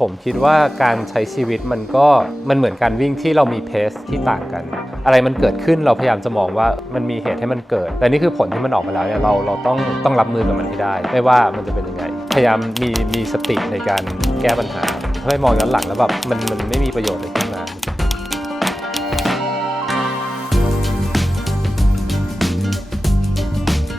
ผมคิดว่าการใช้ชีวิตมันก็มันเหมือนการวิ่งที่เรามีเพสที่ต่างกัน อะไรมันเกิดขึ้นเราพยายามจะมองว่ามันมีเหตุให้มันเกิด แต่นี่คือผลที่มันออกมาแล้วเนี่ยเราเราต้องต้องรับมือกับมันให้ได้ ไม่ว่ามันจะเป็นยังไง พยายามมีมีสติในการแก้ปัญหาถ้าไม่มองย้อนหลังแล้วแบบมันมันไม่มีประโยชน์เลยขึ้นมา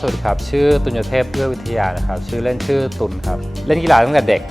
สวัสดีครับ ชื่อตุลยเทพเพื่อวิทยานะครับ ชื่อเล่นชื่อตุลครับ เล่นกีฬาตั้งแต่เด็ก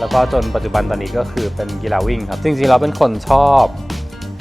แล้วก็จนปัจจุบันตอนนี้ก็คือเป็นกีฬาวิ่งครับจริงๆเราเป็นคนชอบ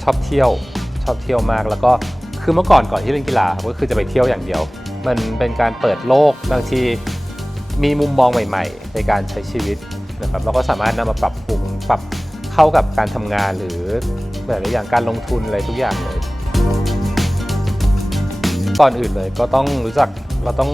ชอบเที่ยวชอบเที่ยวมาก แล้วก็คือเมื่อก่อนก่อนที่เล่นกีฬาก็คือจะไปเที่ยวอย่างเดียว มันเป็นการเปิดโลกบางทีมีมุมมองใหม่ ๆ ในการใช้ชีวิตนะครับเราก็สามารถนำมาปรับปรุงปรับเข้ากับการทำงานหรือหลายๆอย่างการลงทุนอะไรทุกอย่างเลย ก่อนอื่นเลยก็ต้องรู้จักเราต้อง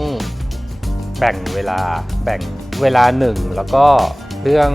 แบ่งเวลาแบ่งเวลาหนึ่งแล้วก็ เรื่อง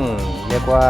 เรียกว่า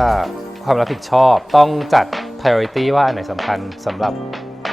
ความรับผิดชอบต้องจัด priority ว่าอันไหนสำคัญสำหรับ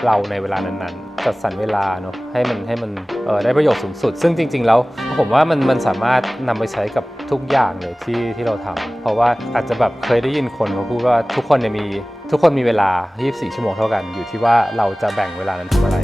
เราในเวลานั้นๆ จัดสรรเวลาเนาะให้มันให้มันเอ่อได้ประโยชน์สูงสุด ซึ่งจริง ๆ แล้วผมว่ามันมันสามารถนำไปใช้กับทุกอย่างเลยที่ที่เราทำเพราะว่าอาจจะแบบเคยได้ยินคนเขาพูดว่าทุกคนเนี่ยมีทุกคนมีเวลา 24 ชั่วโมงเท่ากัน อยู่ที่ว่าเราจะแบ่งเวลานั้นทำอะไร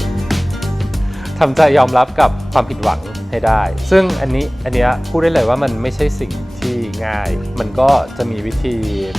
ทำใจยอมรับกับความผิดหวังให้ได้ ซึ่งอันนี้อันเนี้ยพูดได้เลยว่ามันไม่ใช่สิ่งที่ ง่าย มันก็จะมีวิธี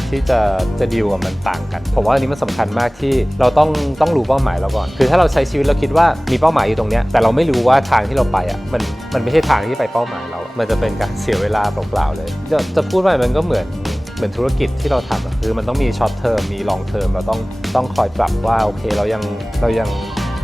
ที่จะจะดีลกับมันต่างกัน ผมว่าอันนี้มันสำคัญมากที่เราต้องต้องรู้เป้าหมายเราก่อน คือถ้าเราใช้ชีวิตเราคิดว่ามีเป้าหมายอยู่ตรงเนี้ยแต่เราไม่รู้ว่าทางที่เราไปอะมันมันไม่ใช่ทางที่ไปเป้าหมายเรา มันจะเป็นการเสียเวลาเปล่าๆเลย จะจะพูดว่ามันก็เหมือนเหมือนธุรกิจที่เราทำอะคือมันต้องมีช็อตเทอมมีลองเทอมเราต้องต้องคอยปรับว่าโอเคเรายังเรายัง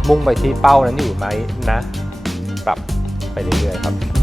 มุ่งไปที่เป้านั้นอยู่ไหมนะ ปรับไปเรื่อยๆครับ